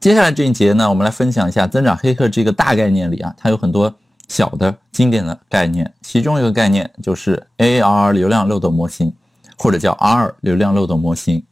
接下来这一节呢，我们来分享一下增长黑客这个大概念里啊，它有很多小的经典的概念，其中一个概念就是 AR 流量漏斗模型，或者叫 R 流量漏斗模型。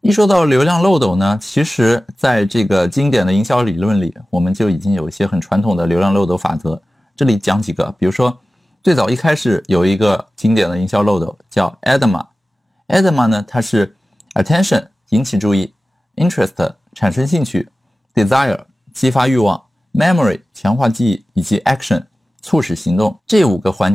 一说到流量漏斗呢，其实在这个经典的营销理论里，我们就已经有一些很传统的流量漏斗法则。这里讲几个，比如说最早一开始有一个经典的营销漏斗叫 ADMA，ADMA 呢它是 Attention 引起注意，Interest 产生兴趣，Desire 激发欲望，Memory 强化记忆，以及 Action 促使行动这五个环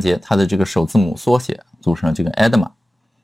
节，它的这个首字母缩写组成了这个 ADMA。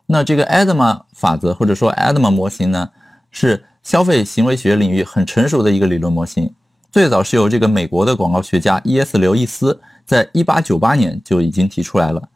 那这个 ADMA 法则或者说 ADMA 模型呢，是消费行为学领域很成熟的一个理论模型。最早是由这个美国的广告学家 E.S. 刘易斯在1898年就已经提出来了。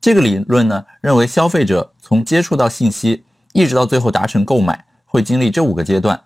这个理论呢，认为消费者从接触到信息一直到最后达成购买，会经历这五个阶段。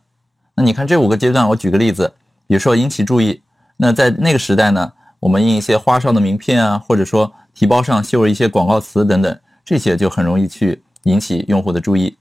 那你看这五个阶段，我举个例子，比如说引起注意。那在那个时代呢，我们印一些花哨的名片啊，或者说提包上绣了一些广告词等等，这些就很容易去。引起用户的注意。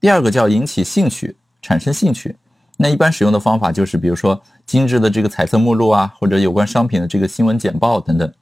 第二个叫引起兴趣，产生兴趣。那一般使用的方法就是，比如说精致的这个彩色目录啊，或者有关商品的这个新闻简报等等。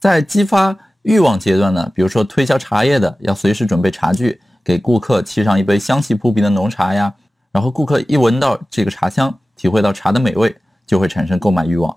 在激发欲望阶段呢，比如说推销茶叶的要随时准备茶具，给顾客沏上一杯香气扑鼻的浓茶呀，然后顾客一闻到这个茶香，体会到茶的美味，就会产生购买欲望。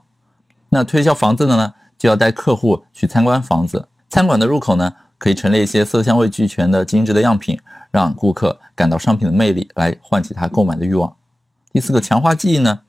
那推销房子的呢，就要带客户去参观房子，餐馆的入口呢。可以陈列一些色香味俱全的精致的样品，让顾客感到商品的魅力，来唤起他购买的欲望。第四个，强化记忆呢？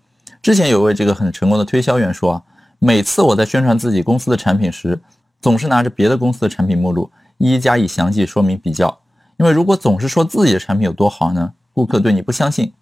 之前有位这个很成功的推销员说啊，每次我在宣传自己公司的产品时，总是拿着别的公司的产品目录，一一加以详细说明比较。因为如果总是说自己的产品有多好呢，顾客对你不相信，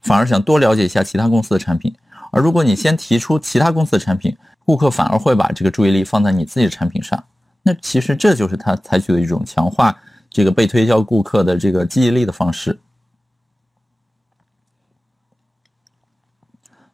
反而想多了解一下其他公司的产品。而如果你先提出其他公司的产品，顾客反而会把这个注意力放在你自己的产品上。那其实这就是他采取的一种强化这个被推销顾客的这个记忆力的方式。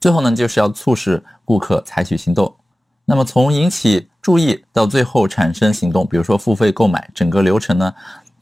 最后呢，就是要促使顾客采取行动。那么从引起注意到最后产生行动，比如说付费购买，整个流程呢，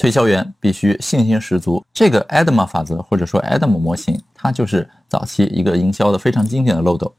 推销员必须信心十足。这个 ADMA 法则或者说 ADMA 模型，它就是早期一个营销的非常经典的漏斗。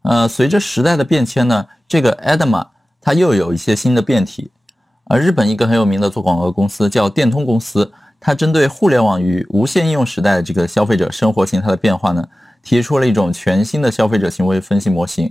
呃，随着时代的变迁呢，这个 ADMA。它又有一些新的变体，而日本一个很有名的做广告公司叫电通公司，它针对互联网与无线应用时代的这个消费者生活形态的变化呢，提出了一种全新的消费者行为分析模型。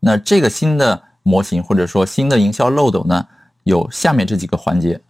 那这个新的模型或者说新的营销漏斗呢，有下面这几个环节，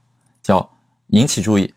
叫引起注意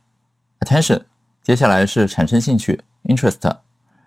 （attention），接下来是产生兴趣 （interest），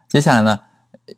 接下来呢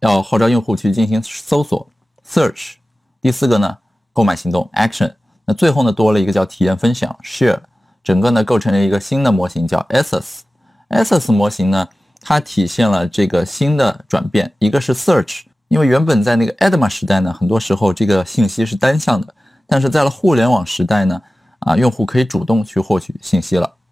要号召用户去进行搜索 （search），第四个呢。购买行动 action，那最后呢多了一个叫体验分享 share，整个呢构成了一个新的模型叫 ss。ss 模型呢，它体现了这个新的转变，一个是 search，因为原本在那个 ADMA 时代呢，很多时候这个信息是单向的，但是在了互联网时代呢，啊，用户可以主动去获取信息了。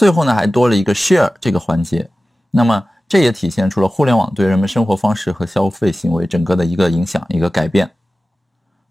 最后呢还多了一个 share 这个环节，那么这也体现出了互联网对人们生活方式和消费行为整个的一个影响，一个改变。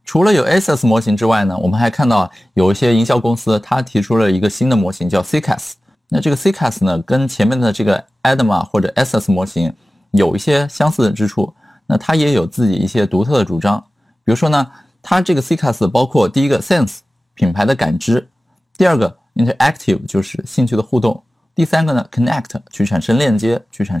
除了有 SS 模型之外呢，我们还看到有一些营销公司，它提出了一个新的模型叫 CCAS。那这个 CCAS 呢，跟前面的这个 ADMA 或者 SS 模型有一些相似之处。那它也有自己一些独特的主张。比如说呢，它这个 CCAS 包括第一个 Sense 品牌的感知，第二个 Interactive 就是兴趣的互动，第三个呢 Connect 去产生链接，去产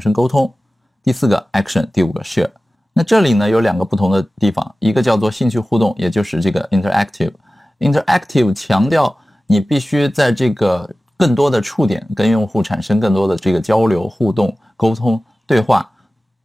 生沟通，第四个 Action，第五个 Share。那这里呢有两个不同的地方，一个叫做兴趣互动，也就是这个 interactive。interactive 强调你必须在这个更多的触点跟用户产生更多的这个交流、互动、沟通、对话，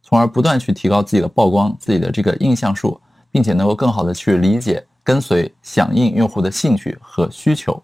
从而不断去提高自己的曝光、自己的这个印象数，并且能够更好的去理解、跟随、响应用户的兴趣和需求。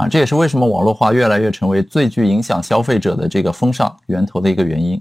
啊，这也是为什么网络化越来越成为最具影响消费者的这个风尚源头的一个原因。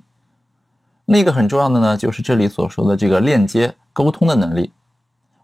另一个很重要的呢，就是这里所说的这个链接沟通的能力。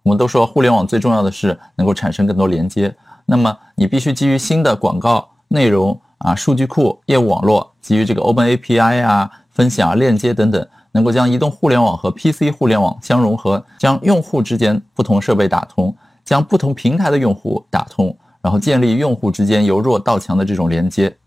我们都说互联网最重要的是能够产生更多连接，那么你必须基于新的广告内容啊、数据库、业务网络，基于这个 Open API 啊、分享链接等等，能够将移动互联网和 PC 互联网相融合，将用户之间不同设备打通，将不同平台的用户打通，然后建立用户之间由弱到强的这种连接。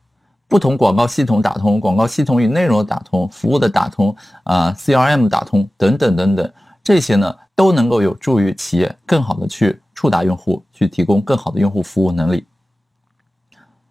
不同广告系统打通、广告系统与内容的打通、服务的打通啊、CRM 打通等等等等，这些呢都能够有助于企业更好的去触达用户，去提供更好的用户服务能力。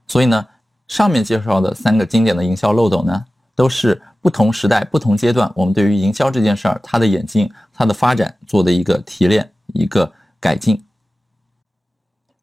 所以呢，上面介绍的三个经典的营销漏斗呢，都是不同时代、不同阶段我们对于营销这件事儿它的演进、它的发展做的一个提炼、一个改进。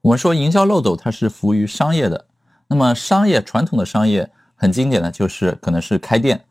我们说营销漏斗它是服务于商业的。那么商业传统的商业很经典的就是可能是开店，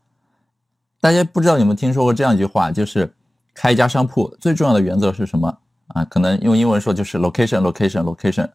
大家不知道有没有听说过这样一句话，就是开一家商铺最重要的原则是什么啊？可能用英文说就是 location location location，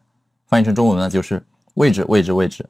翻译成中文呢就是位置位置位置。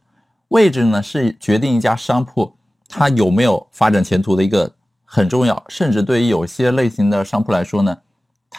位置呢是决定一家商铺它有没有发展前途的一个很重要，甚至对于有些类型的商铺来说呢，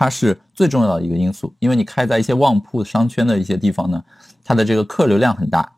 它是最重要的一个因素，因为你开在一些旺铺商圈的一些地方呢，它的这个客流量很大。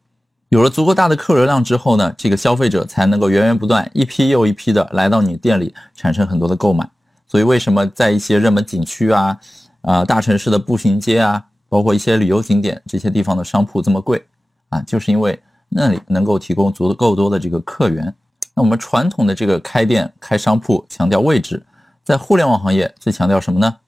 有了足够大的客流量之后呢，这个消费者才能够源源不断、一批又一批的来到你店里，产生很多的购买。所以为什么在一些热门景区啊、啊大城市的步行街啊，包括一些旅游景点这些地方的商铺这么贵啊？就是因为那里能够提供足够多的这个客源。那我们传统的这个开店、开商铺强调位置，在互联网行业最强调什么呢？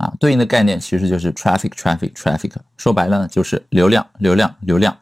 啊，对应的概念其实就是 traffic，traffic，traffic。说白了呢，就是流量、流量、流量。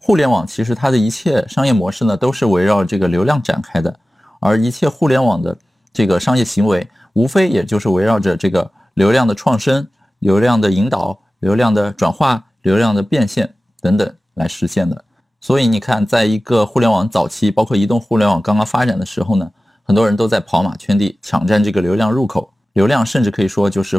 互联网其实它的一切商业模式呢，都是围绕这个流量展开的，而一切互联网的这个商业行为，无非也就是围绕着这个流量的创生、流量的引导、流量的转化、流量的变现等等来实现的。所以你看，在一个互联网早期，包括移动互联网刚刚发展的时候呢，很多人都在跑马圈地，抢占这个流量入口。流量甚至可以说就是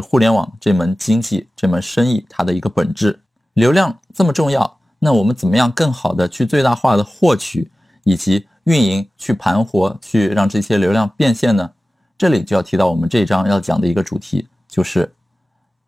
互联网这门经济、这门生意它的一个本质。流量这么重要。那我们怎么样更好的去最大化的获取以及运营，去盘活，去让这些流量变现呢？这里就要提到我们这一章要讲的一个主题，就是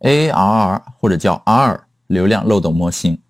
ARR 或者叫 R 流量漏斗模型。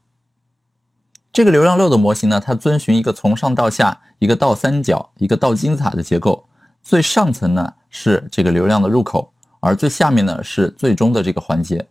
这个流量漏斗模型呢，它遵循一个从上到下、一个倒三角、一个倒金字塔的结构。最上层呢是这个流量的入口，而最下面呢是最终的这个环节。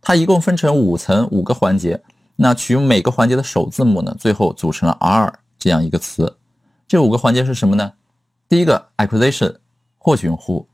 它一共分成五层五个环节。那取每个环节的首字母呢，最后组成了 R 这样一个词。这五个环节是什么呢？第一个 acquisition 获取用户，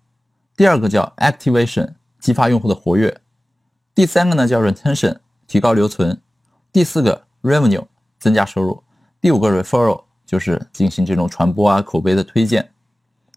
第二个叫 activation 激发用户的活跃，第三个呢叫 retention 提高留存，第四个 revenue 增加收入，第五个 referral 就是进行这种传播啊口碑的推荐。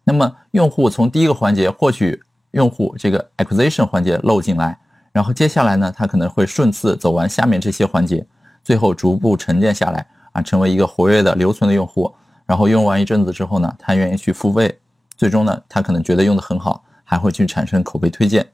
那么用户从第一个环节获取用户这个 acquisition 环节漏进来。然后接下来呢，他可能会顺次走完下面这些环节，最后逐步沉淀下来啊，成为一个活跃的留存的用户。然后用完一阵子之后呢，他愿意去付费，最终呢，他可能觉得用的很好，还会去产生口碑推荐。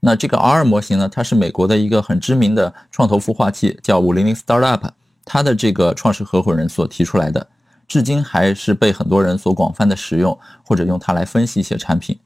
那这个 R 模型呢，它是美国的一个很知名的创投孵化器，叫五零零 Startup，它的这个创始合伙人所提出来的，至今还是被很多人所广泛的使用，或者用它来分析一些产品。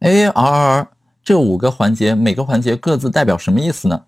ARR。这五个环节，每个环节各自代表什么意思呢？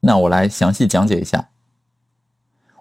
那我来详细讲解一下。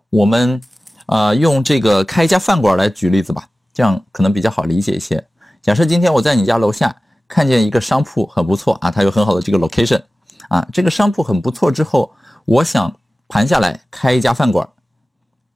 我们啊，用这个开一家饭馆来举例子吧，这样可能比较好理解一些。假设今天我在你家楼下看见一个商铺很不错啊，它有很好的这个 location 啊，这个商铺很不错之后，我想盘下来开一家饭馆。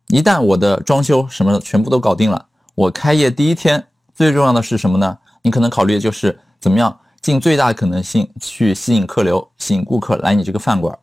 一旦我的装修什么全部都搞定了，我开业第一天最重要的是什么呢？你可能考虑的就是怎么样。尽最大可能性去吸引客流，吸引顾客来你这个饭馆。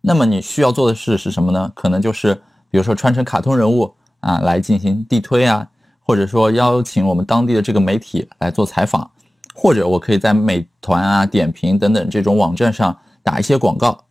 那么你需要做的事是什么呢？可能就是比如说穿成卡通人物啊来进行地推啊，或者说邀请我们当地的这个媒体来做采访，或者我可以在美团啊、点评等等这种网站上打一些广告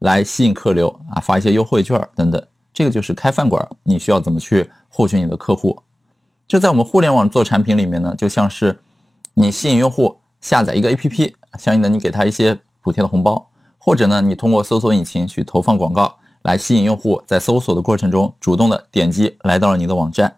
来吸引客流啊，发一些优惠券等等。这个就是开饭馆，你需要怎么去获取你的客户？这在我们互联网做产品里面呢，就像是你吸引用户。下载一个 APP，相应的你给他一些补贴的红包，或者呢，你通过搜索引擎去投放广告，来吸引用户在搜索的过程中主动的点击来到了你的网站，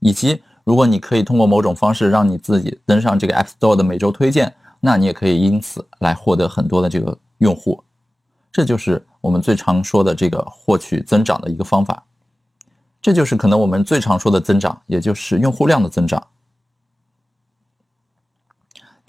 以及如果你可以通过某种方式让你自己登上这个 App Store 的每周推荐，那你也可以因此来获得很多的这个用户，这就是我们最常说的这个获取增长的一个方法，这就是可能我们最常说的增长，也就是用户量的增长。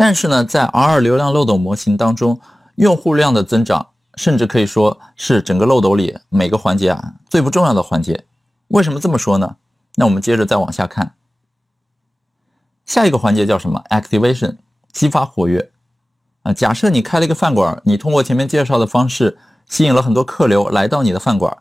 但是呢，在 R 流量漏斗模型当中，用户量的增长，甚至可以说是整个漏斗里每个环节啊最不重要的环节。为什么这么说呢？那我们接着再往下看，下一个环节叫什么？Activation，激发活跃。啊，假设你开了一个饭馆，你通过前面介绍的方式吸引了很多客流来到你的饭馆，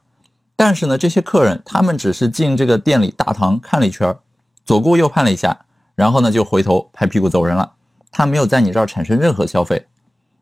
但是呢，这些客人他们只是进这个店里大堂看了一圈，左顾右盼了一下，然后呢就回头拍屁股走人了，他没有在你这儿产生任何消费，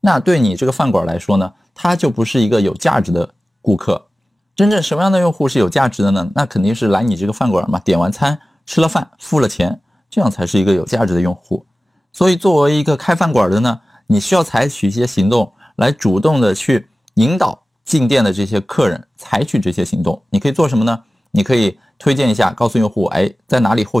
那对你这个饭馆来说呢，他就不是一个有价值的顾客。真正什么样的用户是有价值的呢？那肯定是来你这个饭馆嘛，点完餐吃了饭付了钱，这样才是一个有价值的用户。所以作为一个开饭馆的呢。你需要采取一些行动来主动的去引导进店的这些客人采取这些行动。你可以做什么呢？你可以推荐一下，告诉用户，哎，在哪里获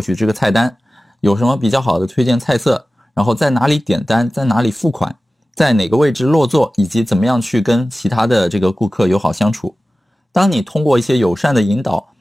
取这个菜单，有什么比较好的推荐菜色，然后在哪里点单，在哪里付款，在哪个位置落座，以及怎么样去跟其他的这个顾客友好相处。当你通过一些友善的引导，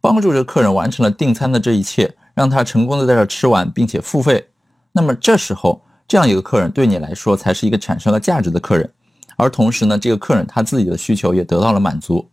帮助这个客人完成了订餐的这一切，让他成功的在这吃完并且付费，那么这时候。这样一个客人对你来说才是一个产生了价值的客人，而同时呢，这个客人他自己的需求也得到了满足。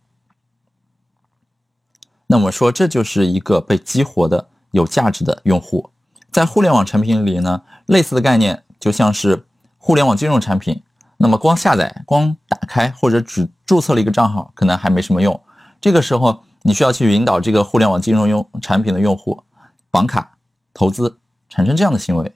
那么说，这就是一个被激活的有价值的用户。在互联网产品里呢，类似的概念就像是互联网金融产品。那么光下载、光打开或者只注册了一个账号，可能还没什么用。这个时候，你需要去引导这个互联网金融用产品的用户绑卡、投资，产生这样的行为。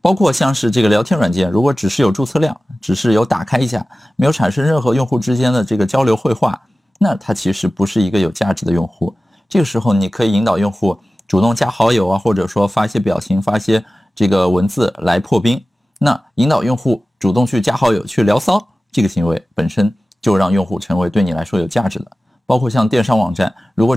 包括像是这个聊天软件，如果只是有注册量，只是有打开一下，没有产生任何用户之间的这个交流绘画，那它其实不是一个有价值的用户。这个时候，你可以引导用户主动加好友啊，或者说发一些表情、发一些这个文字来破冰。那引导用户主动去加好友、去聊骚，这个行为本身就让用户成为对你来说有价值的。包括像电商网站，如果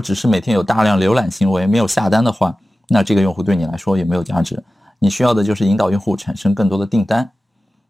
只是每天有大量浏览行为，没有下单的话，那这个用户对你来说也没有价值。你需要的就是引导用户产生更多的订单，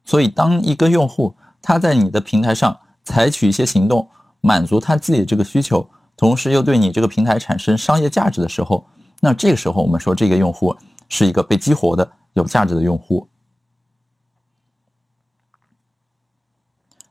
所以当一个用户他在你的平台上采取一些行动，满足他自己这个需求，同时又对你这个平台产生商业价值的时候，那这个时候我们说这个用户是一个被激活的有价值的用户。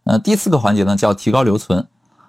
呃，第四个环节呢叫提高留存，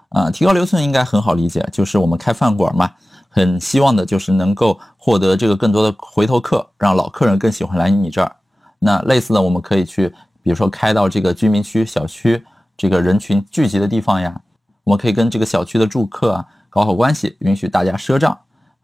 啊，提高留存应该很好理解，就是我们开饭馆嘛。很希望的就是能够获得这个更多的回头客，让老客人更喜欢来你这儿。那类似的，我们可以去，比如说开到这个居民区、小区这个人群聚集的地方呀。我们可以跟这个小区的住客啊搞好关系，允许大家赊账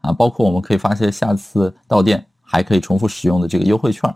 啊。包括我们可以发些下次到店还可以重复使用的这个优惠券。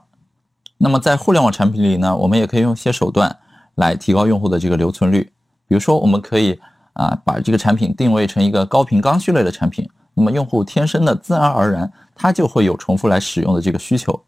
那么在互联网产品里呢，我们也可以用一些手段来提高用户的这个留存率。比如说，我们可以啊把这个产品定位成一个高频刚需类的产品。那么用户天生的自然而然，他就会有重复来使用的这个需求。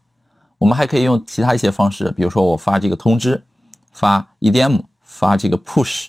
我们还可以用其他一些方式，比如说我发这个通知，发 EDM，发这个 push，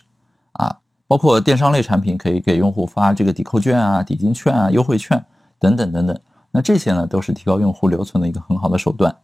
啊，包括电商类产品可以给用户发这个抵扣券啊、抵金券啊、优惠券等等等等。那这些呢，都是提高用户留存的一个很好的手段。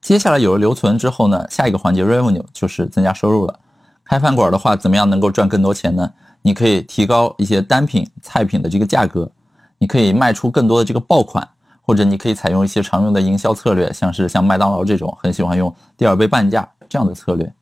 接下来有了留存之后呢，下一个环节 revenue 就是增加收入了。开饭馆的话，怎么样能够赚更多钱呢？你可以提高一些单品菜品的这个价格。你可以卖出更多的这个爆款，或者你可以采用一些常用的营销策略，像是像麦当劳这种很喜欢用第二杯半价这样的策略。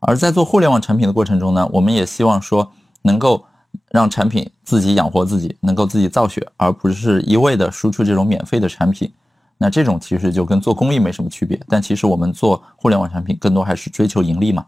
而在做互联网产品的过程中呢，我们也希望说能够让产品自己养活自己，能够自己造血，而不是一味的输出这种免费的产品。那这种其实就跟做公益没什么区别。但其实我们做互联网产品更多还是追求盈利嘛。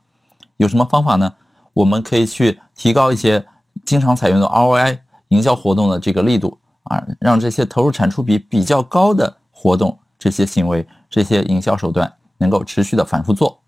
有什么方法呢？我们可以去提高一些经常采用的 ROI。营销活动的这个力度啊，让这些投入产出比比较高的活动、这些行为、这些营销手段能够持续的反复做。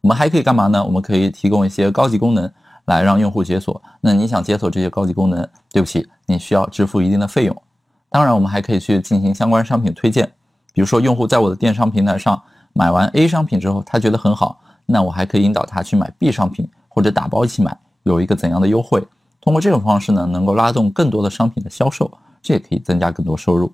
我们还可以干嘛呢？我们可以提供一些高级功能来让用户解锁。那你想解锁这些高级功能，对不起，你需要支付一定的费用。当然，我们还可以去进行相关商品推荐。比如说，用户在我的电商平台上买完 A 商品之后，他觉得很好，那我还可以引导他去买 B 商品，或者打包一起买，有一个怎样的优惠？通过这种方式呢，能够拉动更多的商品的销售，这也可以增加更多收入。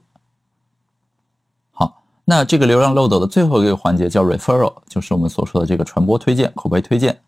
好，那这个流量漏斗的最后一个环节叫 referral，就是我们所说的这个传播推荐、口碑推荐。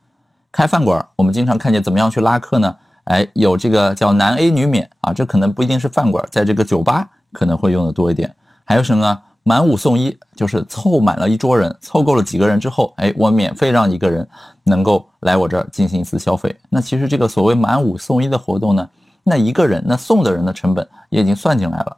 开饭馆，我们经常看见怎么样去拉客呢？哎，有这个叫男 A 女免啊，这可能不一定是饭馆，在这个酒吧可能会用的多一点。还有什么呢？满五送一，就是凑满了一桌人，凑够了几个人之后，哎，我免费让一个人能够来我这儿进行一次消费。那其实这个所谓满五送一的活动呢，那一个人那送的人的成本也已经算进来了。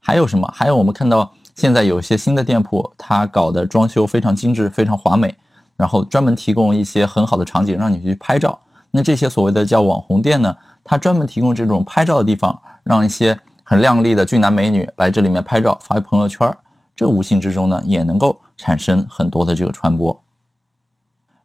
还有什么？还有我们看到现在有一些新的店铺，它搞的装修非常精致、非常华美，然后专门提供一些很好的场景让你去拍照。那这些所谓的叫网红店呢，它专门提供这种拍照的地方，让一些很靓丽的俊男美女来这里面拍照发朋友圈。这无形之中呢，也能够产生很多的这个传播。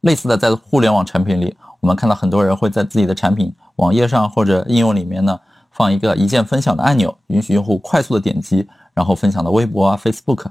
类似的，在互联网产品里，我们看到很多人会在自己的产品网页上或者应用里面呢。放一个一键分享的按钮，允许用户快速的点击，然后分享到微博啊、Facebook，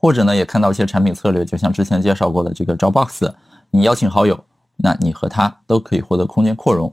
或者呢，也看到一些产品策略，就像之前介绍过的这个 Dropbox，你邀请好友，那你和他都可以获得空间扩容。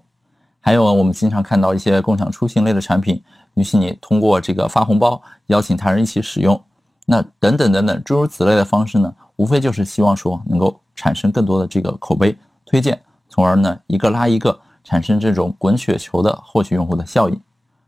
还有我们经常看到一些共享出行类的产品，允许你通过这个发红包邀请他人一起使用，那等等等等诸如此类的方式呢，无非就是希望说能够产生更多的这个口碑推荐，从而呢一个拉一个，产生这种滚雪球的获取用户的效应。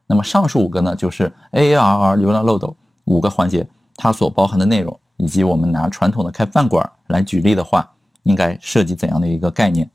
那么上述五个呢，就是 A A R R 流量漏斗五个环节，它所包含的内容，以及我们拿传统的开饭馆来举例的话，应该设计怎样的一个概念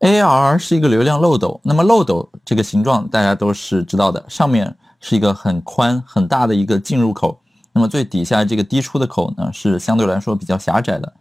？AR 是一个流量漏斗，那么漏斗这个形状大家都是知道的，上面是一个很宽很大的一个进入口，那么最底下这个滴出的口呢，是相对来说比较狭窄的。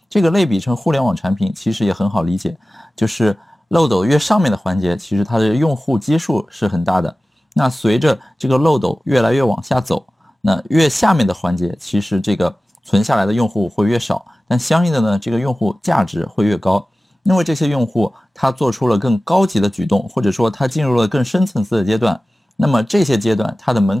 这个类比成互联网产品，其实也很好理解，就是。漏斗越上面的环节，其实它的用户基数是很大的。那随着这个漏斗越来越往下走，那越下面的环节，其实这个存下来的用户会越少，但相应的呢，这个用户价值会越高。因为这些用户他做出了更高级的举动，或者说他进入了更深层次的阶段，那么这些阶段它的门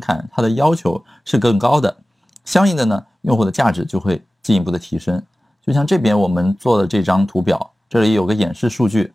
槛、它的要求是更高的，相应的呢，用户的价值就会进一步的提升。就像这边我们做的这张图表，这里有个演示数据。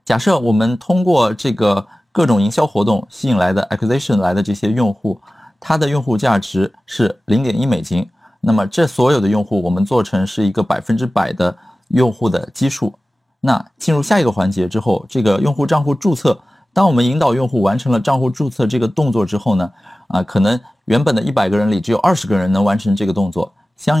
假设我们通过这个各种营销活动吸引来的 acquisition 来的这些用户，它的用户价值是零点一美金。那么这所有的用户我们做成是一个百分之百的用户的基数。那进入下一个环节之后，这个用户账户注册，当我们引导用户完成了账户注册这个动作之后呢，啊，可能原本的一百个人里只有二十个人能完成这个动作，相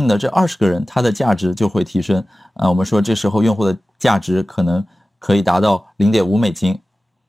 应的这二十个人他的价值就会提升。啊，我们说这时候用户的价值可能。可以达到零点五美金。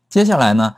接下来呢，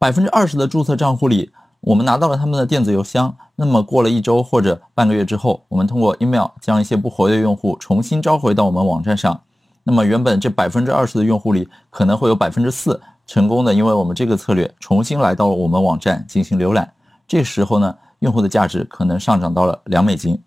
百分之二十的注册账户里，我们拿到了他们的电子邮箱。那么过了一周或者半个月之后，我们通过 email 将一些不活跃用户重新召回到我们网站上。那么原本这百分之二十的用户里，可能会有百分之四成功的，因为我们这个策略重新来到了我们网站进行浏览。这时候呢，用户的价值可能上涨到了两美金。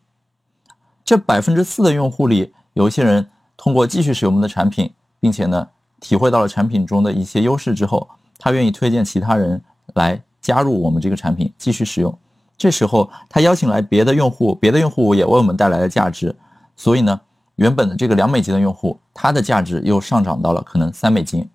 这百分之四的用户里，有一些人通过继续使用我们的产品，并且呢。体会到了产品中的一些优势之后，他愿意推荐其他人来加入我们这个产品继续使用。这时候他邀请来别的用户，别的用户也为我们带来了价值。所以呢，原本的这个两美金的用户，他的价值又上涨到了可能三美金。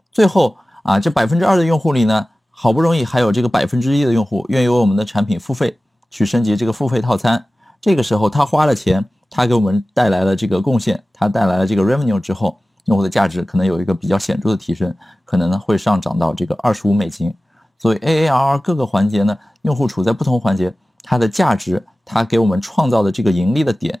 最后啊，这百分之二的用户里呢，好不容易还有这个百分之一的用户愿意为我们的产品付费去升级这个付费套餐。这个时候他花了钱，他给我们带来了这个贡献，他带来了这个 revenue 之后。用户的价值可能有一个比较显著的提升，可能呢会上涨到这个二十五美金。所以 AARR 各个环节呢，用户处在不同环节，它的价值，它给我们创造的这个盈利的点、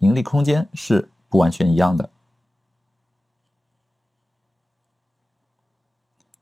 盈利空间是不完全一样的。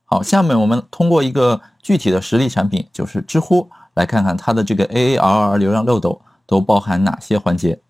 好，下面我们通过一个具体的实例产品，就是知乎，来看看它的这个 AARR 流量漏斗都包含哪些环节。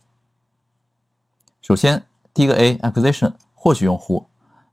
首先，第一个 A acquisition 获取用户。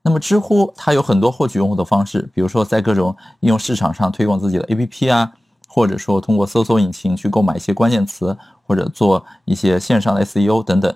那么知乎它有很多获取用户的方式，比如说在各种应用市场上推广自己的 APP 啊，或者说通过搜索引擎去购买一些关键词，或者做一些线上的 SEO 等等。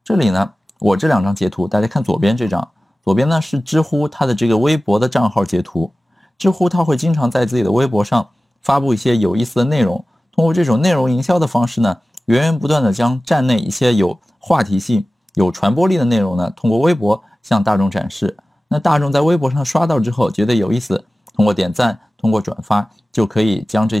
这里呢，我这两张截图，大家看左边这张，左边呢是知乎它的这个微博的账号截图。知乎它会经常在自己的微博上发布一些有意思的内容，通过这种内容营销的方式呢，源源不断的将站内一些有话题性、有传播力的内容呢，通过微博向大众展示。那大众在微博上刷到之后觉得有意思，通过点赞、通过转发，就可以将这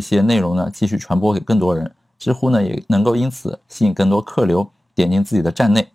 些内容呢继续传播给更多人。知乎呢也能够因此吸引更多客流点进自己的站内。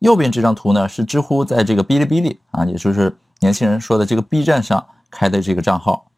右边这张图呢是知乎在这个哔哩哔哩啊，也就是年轻人说的这个 B 站上开的这个账号。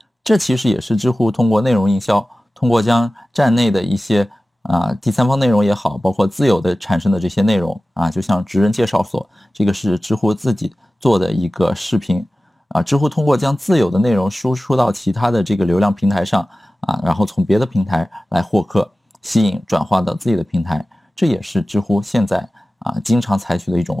这其实也是知乎通过内容营销，通过将站内的一些。啊，第三方内容也好，包括自有的产生的这些内容啊，就像职人介绍所，这个是知乎自己做的一个视频，啊，知乎通过将自有的内容输出到其他的这个流量平台上啊，然后从别的平台来获客，吸引转化到自己的平台，这也是知乎现在啊经常采取的一种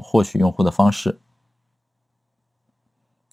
获取用户的方式。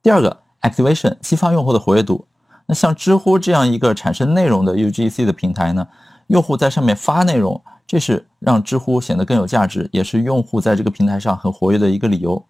第二个，activation 激发用户的活跃度。那像知乎这样一个产生内容的 UGC 的平台呢，用户在上面发内容，这是让知乎显得更有价值，也是用户在这个平台上很活跃的一个理由。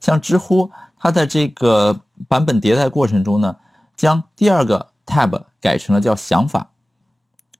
像知乎，它在这个版本迭代过程中呢，将第二个 tab 改成了叫想法。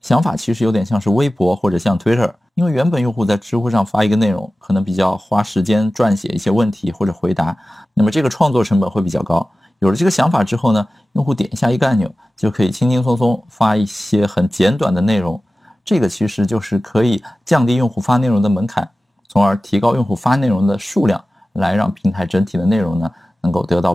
想法其实有点像是微博或者像 Twitter，因为原本用户在知乎上发一个内容，可能比较花时间撰写一些问题或者回答，那么这个创作成本会比较高。有了这个想法之后呢，用户点一下一个按钮，就可以轻轻松松发一些很简短的内容。这个其实就是可以降低用户发内容的门槛，从而提高用户发内容的数量，来让平台整体的内容呢能够得到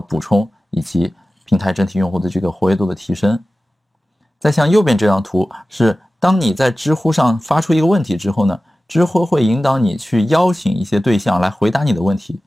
补充，以及平台整体用户的这个活跃度的提升。再像右边这张图，是当你在知乎上发出一个问题之后呢，知乎会引导你去邀请一些对象来回答你的问题。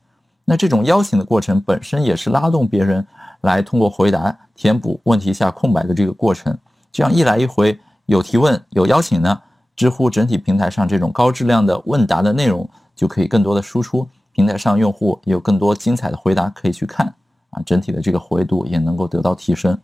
那这种邀请的过程本身也是拉动别人来通过回答填补问题下空白的这个过程。这样一来一回有提问有邀请呢，知乎整体平台上这种高质量的问答的内容就可以更多的输出，平台上用户有更多精彩的回答可以去看啊，整体的这个活跃度也能够得到提升。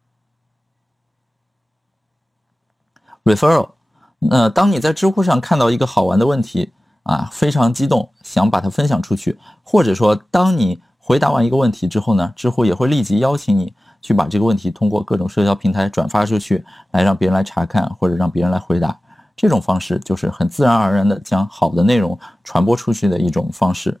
referral，那当你在知乎上看到一个好玩的问题啊，非常激动，想把它分享出去，或者说当你回答完一个问题之后呢，知乎也会立即邀请你去把这个问题通过各种社交平台转发出去，来让别人来查看或者让别人来回答。这种方式就是很自然而然的将好的内容传播出去的一种方式。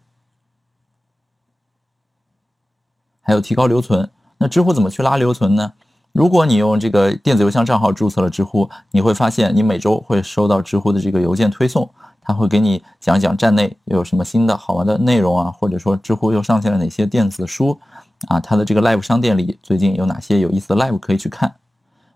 还有提高留存，那知乎怎么去拉留存呢？如果你用这个电子邮箱账号注册了知乎，你会发现你每周会收到知乎的这个邮件推送，他会给你讲讲站内又有什么新的好玩的内容啊，或者说知乎又上线了哪些电子书啊，它的这个 Live 商店里最近有哪些有意思的 Live 可以去看。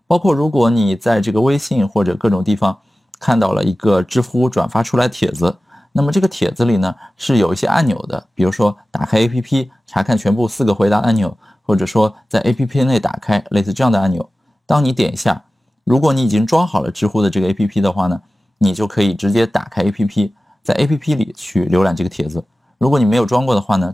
包括如果你在这个微信或者各种地方看到了一个知乎转发出来帖子，那么这个帖子里呢是有一些按钮的，比如说打开 APP 查看全部四个回答按钮。或者说在 A P P 内打开类似这样的按钮，当你点一下，如果你已经装好了知乎的这个 A P P 的话呢，你就可以直接打开 A P P，在 A P P 里去浏览这个帖子。如果你没有装过的话呢，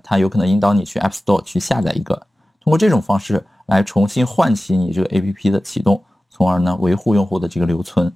它有可能引导你去 App Store 去下载一个，通过这种方式来重新唤起你这个 A P P 的启动，从而呢维护用户的这个留存。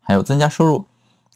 还有增加收入，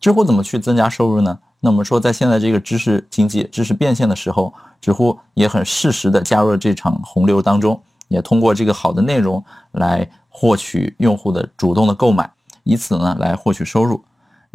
知乎怎么去增加收入呢？那我们说，在现在这个知识经济、知识变现的时候，知乎也很适时的加入了这场洪流当中，也通过这个好的内容来获取用户的主动的购买，以此呢来获取收入。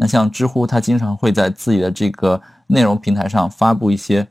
那像知乎，它经常会在自己的这个内容平台上发布一些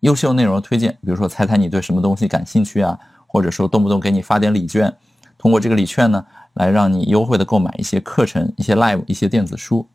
优秀内容推荐，比如说猜猜你对什么东西感兴趣啊，或者说动不动给你发点礼券，通过这个礼券呢，来让你优惠的购买一些课程、一些 live、一些电子书。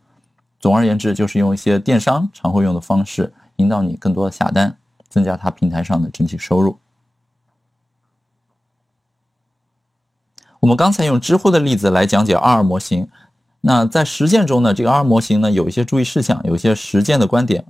总而言之，就是用一些电商常会用的方式引导你更多的下单，增加它平台上的整体收入。我们刚才用知乎的例子来讲解二二模型，那在实践中呢，这个 R 模型呢有一些注意事项，有一些实践的观点。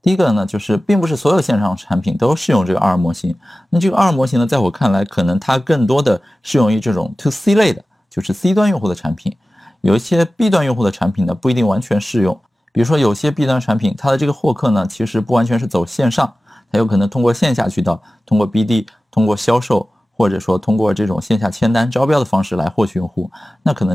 第一个呢，就是并不是所有线上产品都适用这个 R 模型。那这个 R 模型呢，在我看来，可能它更多的适用于这种 To C 类的，就是 C 端用户的产品。有一些 B 端用户的产品呢，不一定完全适用。比如说，有些 B 端产品，它的这个获客呢，其实不完全是走线上，它有可能通过线下渠道，通过 BD，通过销售，或者说通过这种线下签单、招标的方式来获取用户。那可能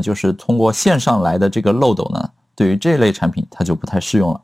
就是通过线上来的这个漏斗呢，对于这类产品它就不太适用了。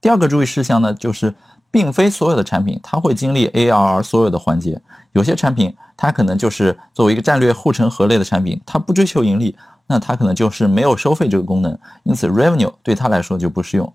第二个注意事项呢，就是并非所有的产品它会经历 ARR 所有的环节，有些产品它可能就是作为一个战略护城河类的产品，它不追求盈利。那它可能就是没有收费这个功能，因此 revenue 对它来说就不适用。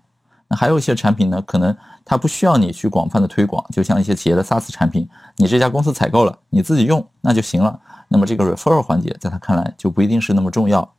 还有一些产品呢，可能它不需要你去广泛的推广，就像一些企业的 SaaS 产品，你这家公司采购了，你自己用那就行了。那么这个 referral 环节在他看来就不一定是那么重要。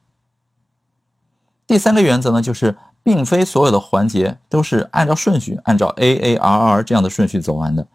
第三个原则呢，就是并非所有的环节都是按照顺序，按照 AARR 这样的顺序走完的。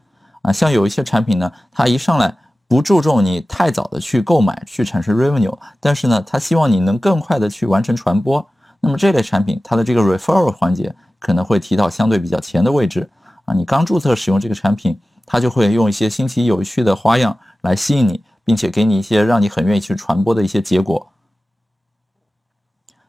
啊，像有一些产品呢，它一上来。不注重你太早的去购买去产生 revenue，但是呢，他希望你能更快的去完成传播。那么这类产品它的这个 referral 环节可能会提到相对比较前的位置啊，你刚注册使用这个产品，它就会用一些新奇有趣的花样来吸引你，并且给你一些让你很愿意去传播的一些结果。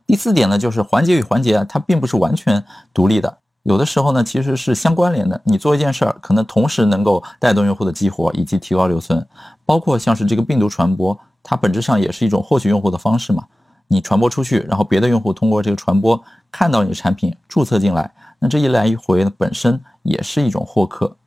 第四点呢，就是环节与环节啊，它并不是完全独立的，有的时候呢其实是相关联的。你做一件事儿，可能同时能够带动用户的激活以及提高留存，包括像是这个病毒传播，它本质上也是一种获取用户的方式嘛。你传播出去，然后别的用户通过这个传播看到你的产品，注册进来，那这一来一回呢，本身也是一种获客。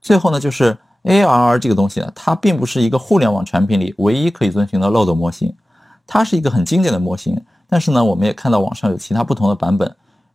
最后呢，就是 ARR 这个东西呢，它并不是一个互联网产品里唯一可以遵循的漏斗模型。它是一个很经典的模型，但是呢，我们也看到网上有其他不同的版本，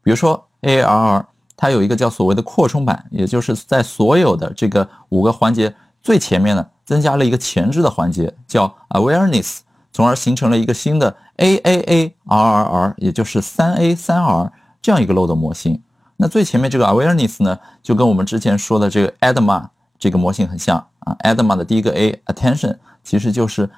比如说 ARR，它有一个叫所谓的扩充版，也就是在所有的这个五个环节最前面呢，增加了一个前置的环节，叫 Awareness，从而形成了一个新的 AAARRR，也就是三 A 三 R 这样一个漏斗模型。那最前面这个 Awareness 呢，就跟我们之前说的这个 ADMA 这个模型很像啊，ADMA 的第一个 A Attention，其实就是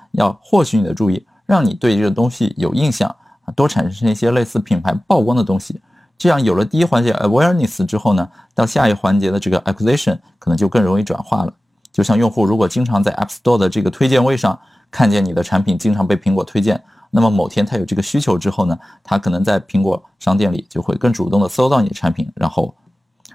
要获取你的注意。让你对这个东西有印象啊，多产生一些类似品牌曝光的东西，这样有了第一环节 awareness 之后呢，到下一环节的这个 acquisition 可能就更容易转化了。就像用户如果经常在 App Store 的这个推荐位上看见你的产品经常被苹果推荐，那么某天他有这个需求之后呢，他可能在苹果商店里就会更主动的搜到你的产品，然后，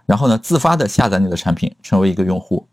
然后呢自发的下载你的产品，成为一个用户。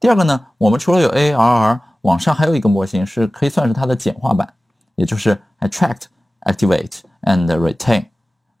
第二个呢，我们除了有 ARR。网上还有一个模型是可以算是它的简化版，也就是 attract, activate and retain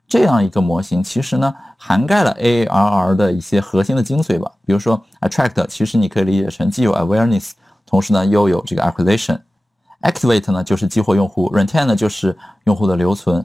这样一个模型，其实呢涵盖了 ARR 的一些核心的精髓吧。比如说 attract，其实你可以理解成既有 awareness，同时呢又有这个 acquisition。activate 呢就是激活用户，retain 呢就是用户的留存。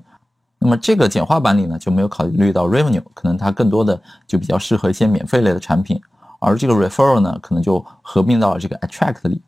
那么这个简化版里呢就没有考虑到 revenue，可能它更多的就比较适合一些免费类的产品，而这个 referral 呢可能就合并到了这个 attract 里。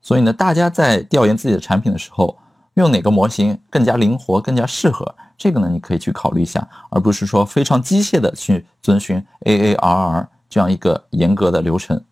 所以呢，大家在调研自己的产品的时候，用哪个模型更加灵活、更加适合？这个呢，你可以去考虑一下，而不是说非常机械的去遵循 AARR 这样一个严格的流程。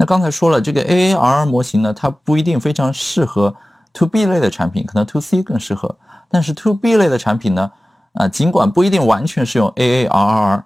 那刚才说了，这个 AARR 模型呢，它不一定非常适合 To B 类的产品，可能 To C 更适合。但是 To B 类的产品呢，啊，尽管不一定完全是用 AARR。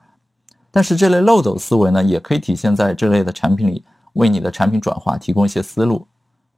但是这类漏斗思维呢，也可以体现在这类的产品里，为你的产品转化提供一些思路。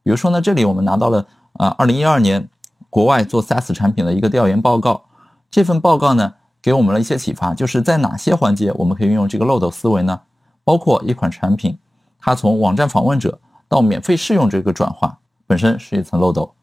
比如说呢，这里我们拿到了啊，二零一二年国外做 SaaS 产品的一个调研报告。这份报告呢，给我们了一些启发，就是在哪些环节我们可以运用这个漏斗思维呢？包括一款产品，它从网站访问者到免费试用这个转化本身是一层漏斗。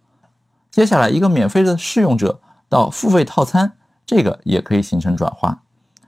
接下来一个免费的试用者到付费套餐，这个也可以形成转化。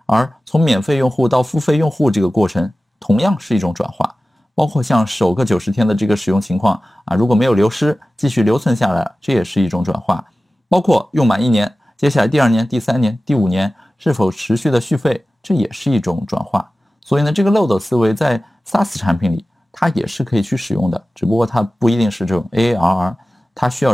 而从免费用户到付费用户这个过程，同样是一种转化，包括像首个九十天的这个使用情况啊，如果没有流失，继续留存下来，这也是一种转化。包括用满一年，接下来第二年、第三年、第五年是否持续的续费，这也是一种转化。所以呢，这个漏斗思维在 SaaS 产品里，它也是可以去使用的，只不过它不一定是这种 ARR，它需要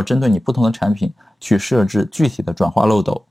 针对你不同的产品去设置具体的转化漏斗。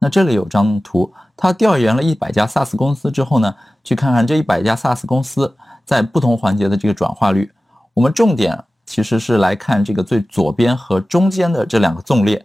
那这里有张图，他调研了一百家 SaaS 公司之后呢，去看看这一百家 SaaS 公司在不同环节的这个转化率。我们重点其实是来看这个最左边和中间的这两个纵列。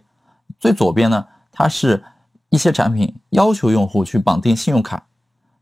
最左边呢，它是一些产品要求用户去绑定信用卡。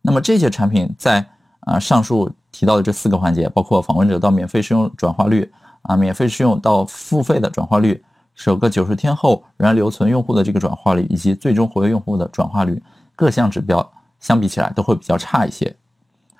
那么这些产品在啊上述提到的这四个环节，包括访问者到免费试用转化率啊，免费试用到付费的转化率。首个九十天后仍然留存用户的这个转化率，以及最终活跃用户的转化率，各项指标相比起来都会比较差一些。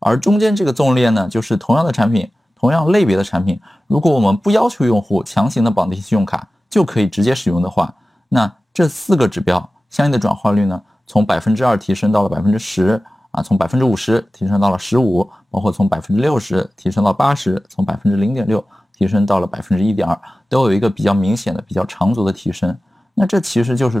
而中间这个纵列呢，就是同样的产品、同样类别的产品，如果我们不要求用户强行的绑定信用卡就可以直接使用的话，那这四个指标相应的转化率呢，从百分之二提升到了百分之十啊，从百分之五十提升到了十五，包括从百分之六十提升到八十，从百分之零点六。提升到了百分之一点二，都有一个比较明显的、比较长足的提升。那这其实就是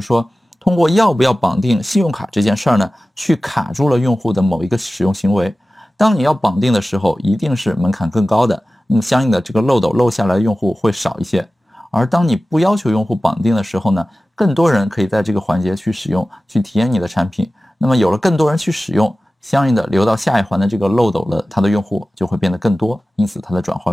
说，通过要不要绑定信用卡这件事儿呢，去卡住了用户的某一个使用行为。当你要绑定的时候，一定是门槛更高的，那么相应的这个漏斗漏下来的用户会少一些。而当你不要求用户绑定的时候呢，更多人可以在这个环节去使用、去体验你的产品。那么有了更多人去使用，相应的流到下一环的这个漏斗的它的用户就会变得更多，因此它的转化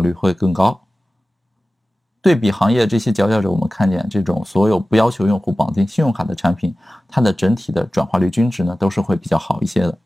率会更高。对比行业这些佼佼者，我们看见这种所有不要求用户绑定信用卡的产品，它的整体的转化率均值呢都是会比较好一些的。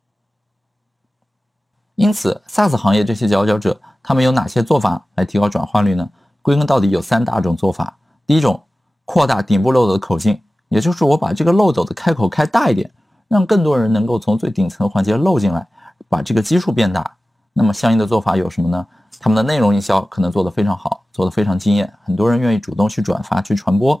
因此，SaaS 行业这些佼佼者，他们有哪些做法来提高转化率呢？归根到底有三大种做法。第一种，扩大顶部漏斗的口径，也就是我把这个漏斗的开口开大一点，让更多人能够从最顶层环节漏进来，把这个基数变大。那么相应的做法有什么呢？他们的内容营销可能做得非常好，做得非常惊艳，很多人愿意主动去转发、去传播。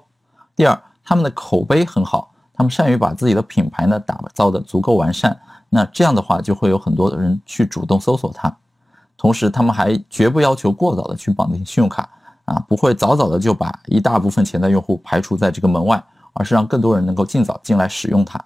第二，他们的口碑很好，他们善于把自己的品牌呢打造的足够完善，那这样的话就会有很多的人去主动搜索它。同时，他们还绝不要求过早的去绑定信用卡啊，不会早早的就把一大部分潜在用户排除在这个门外，而是让更多人能够尽早进来使用它。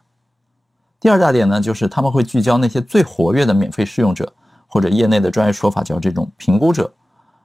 第二大点呢，就是他们会聚焦那些最活跃的免费试用者。或者业内的专业说法叫这种评估者，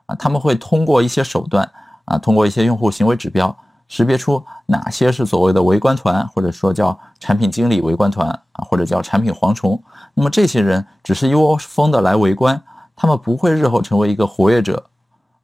啊，他们会通过一些手段，啊，通过一些用户行为指标，识别出哪些是所谓的围观团，或者说叫产品经理围观团，啊，或者叫产品蝗虫。那么这些人只是一窝蜂的来围观，他们不会日后成为一个活跃者，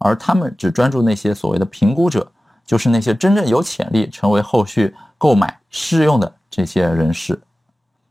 而他们只专注那些所谓的评估者，就是那些真正有潜力成为后续购买试用的这些人士。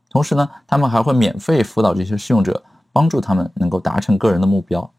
同时呢，他们还会免费辅导这些试用者。帮助他们能够达成个人的目标。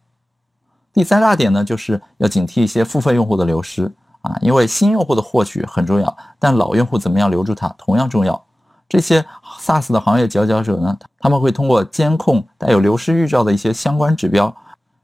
第三大点呢，就是要警惕一些付费用户的流失啊，因为新用户的获取很重要，但老用户怎么样留住他同样重要。这些 SaaS 的行业佼佼者呢，他们会通过监控带有流失预兆的一些相关指标，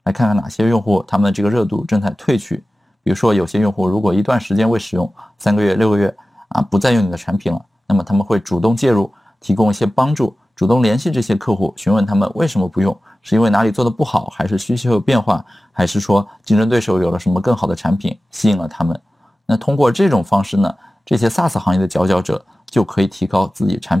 来看看哪些用户他们的这个热度正在褪去。比如说，有些用户如果一段时间未使用，三个月、六个月啊，不再用你的产品了，那么他们会主动介入，提供一些帮助。主动联系这些客户，询问他们为什么不用，是因为哪里做的不好，还是需求有变化，还是说竞争对手有了什么更好的产品吸引了他们？那通过这种方式呢，这些 SaaS 行业的佼佼者就可以提高自己产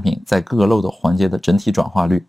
品在各个漏斗环节的整体转化率。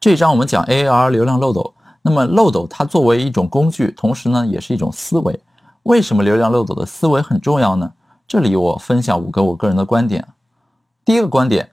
这一章我们讲 AAR 流量漏斗，那么漏斗它作为一种工具，同时呢也是一种思维。为什么流量漏斗的思维很重要呢？这里我分享五个我个人的观点。第一个观点，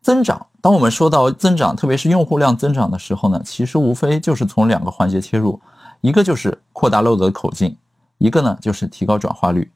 增长。当我们说到增长，特别是用户量增长的时候呢，其实无非就是从两个环节切入，一个就是扩大漏斗的口径，一个呢就是提高转化率。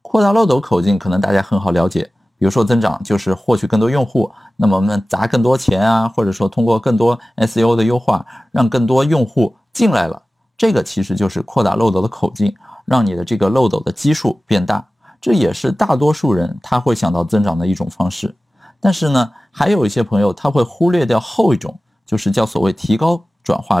扩大漏斗口径可能大家很好了解，比如说增长就是获取更多用户，那么我们砸更多钱啊，或者说通过更多 SEO 的优化，让更多用户进来了，这个其实就是扩大漏斗的口径，让你的这个漏斗的基数变大。这也是大多数人他会想到增长的一种方式，但是呢，还有一些朋友他会忽略掉后一种，就是叫所谓提高转化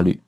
率。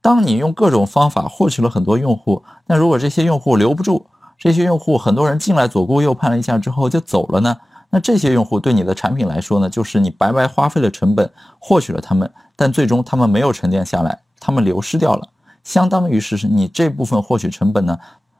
当你用各种方法获取了很多用户，那如果这些用户留不住，这些用户很多人进来左顾右盼了一下之后就走了呢？那这些用户对你的产品来说呢，就是你白白花费了成本获取了他们，但最终他们没有沉淀下来，他们流失掉了，相当于是你这部分获取成本呢。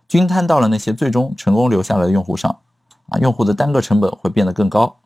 均摊到了那些最终成功留下来的用户上，啊，用户的单个成本会变得更高。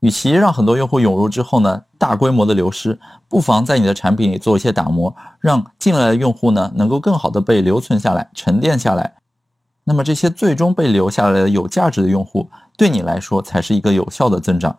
与其让很多用户涌入之后呢，大规模的流失，不妨在你的产品里做一些打磨，让进来的用户呢能够更好的被留存下来、沉淀下来。那么这些最终被留下来的有价值的用户，对你来说才是一个有效的增长。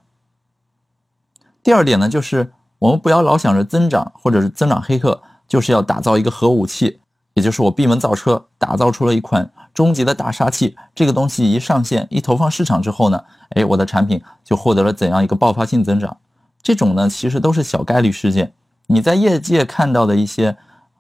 第二点呢，就是我们不要老想着增长或者是增长黑客，就是要打造一个核武器。也就是我闭门造车，打造出了一款终极的大杀器。这个东西一上线，一投放市场之后呢，哎，我的产品就获得了怎样一个爆发性增长？这种呢，其实都是小概率事件。你在业界看到的一些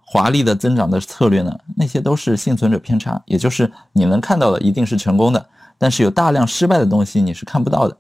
华丽的增长的策略呢，那些都是幸存者偏差。也就是你能看到的一定是成功的，但是有大量失败的东西你是看不到的。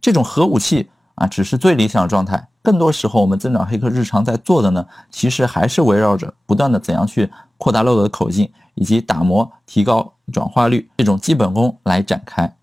这种核武器。啊，只是最理想的状态。更多时候，我们增长黑客日常在做的呢，其实还是围绕着不断的怎样去扩大漏斗的口径，以及打磨、提高转化率这种基本功来展开。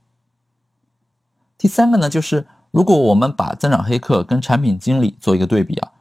第三个呢，就是如果我们把增长黑客跟产品经理做一个对比啊，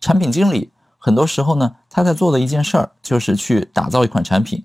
产品经理很多时候呢，他在做的一件事儿就是去打造一款产品，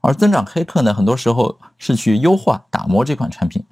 而增长黑客呢，很多时候是去优化、打磨这款产品。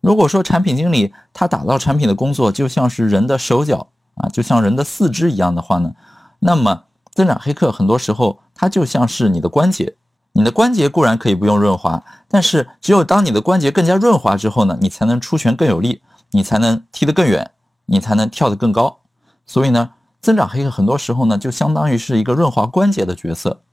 如果说产品经理他打造产品的工作就像是人的手脚啊，就像人的四肢一样的话呢，那么增长黑客很多时候它就像是你的关节，你的关节固然可以不用润滑，但是只有当你的关节更加润滑之后呢，你才能出拳更有力，你才能踢得更远，你才能跳得更高。所以呢，增长黑客很多时候呢，就相当于是一个润滑关节的角色。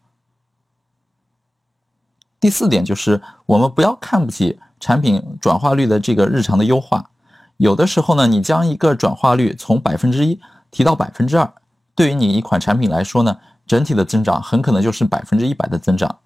第四点就是，我们不要看不起产品转化率的这个日常的优化。有的时候呢，你将一个转化率从百分之一提到百分之二，对于你一款产品来说呢，整体的增长很可能就是百分之一百的增长。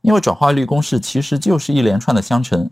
因为转化率公式其实就是一连串的相乘。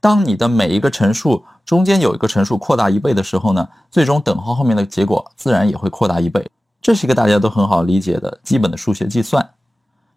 当你的每一个乘数中间有一个乘数扩大一倍的时候呢，最终等号后面的结果自然也会扩大一倍。这是一个大家都很好理解的基本的数学计算。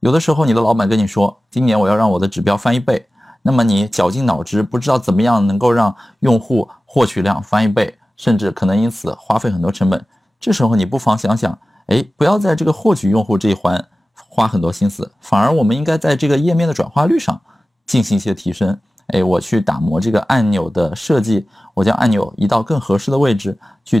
有的时候你的老板跟你说，今年我要让我的指标翻一倍，那么你绞尽脑汁不知道怎么样能够让用户获取量翻一倍，甚至可能因此花费很多成本。这时候你不妨想想，哎，不要在这个获取用户这一环花很多心思，反而我们应该在这个页面的转化率上进行一些提升。哎，我去打磨这个按钮的设计，我将按钮移到更合适的位置，去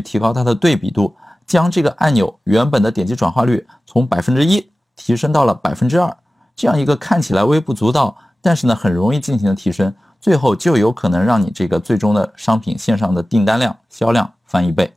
提高它的对比度，将这个按钮原本的点击转化率从百分之一提升到了百分之二，这样一个看起来微不足道，但是呢很容易进行的提升，最后就有可能让你这个最终的商品线上的订单量、销量翻一倍。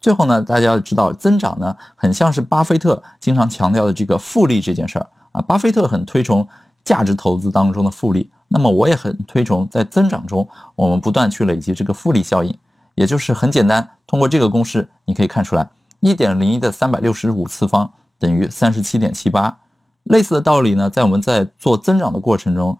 最后呢，大家要知道，增长呢很像是巴菲特经常强调的这个复利这件事儿啊，巴菲特很推崇。价值投资当中的复利，那么我也很推崇在增长中，我们不断去累积这个复利效应，也就是很简单，通过这个公式，你可以看出来，一点零一的三百六十五次方等于三十七点七八。类似的道理呢，在我们在做增长的过程中，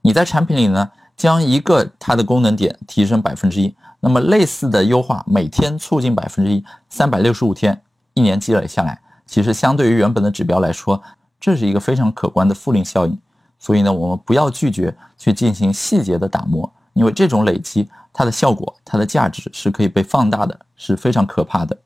你在产品里呢，将一个它的功能点提升百分之一，那么类似的优化每天促进百分之一，三百六十五天，一年积累下来，其实相对于原本的指标来说，这是一个非常可观的复利效应。所以呢，我们不要拒绝去进行细节的打磨，因为这种累积，它的效果、它的价值是可以被放大的，是非常可怕的。